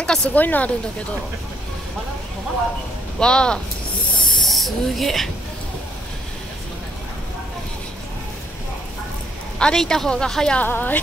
なんかすごいのあるんだけど。わあすげえ。歩いた方が早い。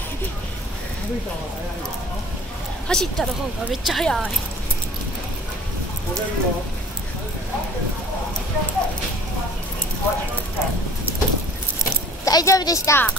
走った方がめっちゃ早い。大丈夫でした。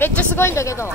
めっちゃすごいんだけど。